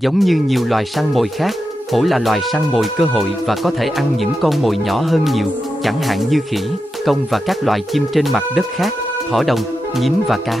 Giống như nhiều loài săn mồi khác, hổ là loài săn mồi cơ hội và có thể ăn những con mồi nhỏ hơn nhiều, chẳng hạn như khỉ, công và các loài chim trên mặt đất khác, thỏ đồng, nhím và cá.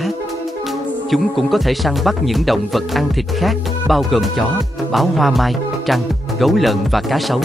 Chúng cũng có thể săn bắt những động vật ăn thịt khác, bao gồm chó, báo hoa mai, trăng, gấu lợn và cá sấu.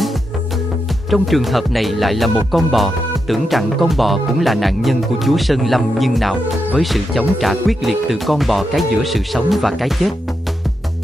Trong trường hợp này lại là một con bò, tưởng rằng con bò cũng là nạn nhân của chúa Sơn Lâm nhưng nào, với sự chống trả quyết liệt từ con bò cái giữa sự sống và cái chết.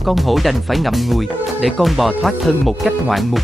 Con hổ đành phải ngậm ngùi, để con bò thoát thân một cách ngoạn mục,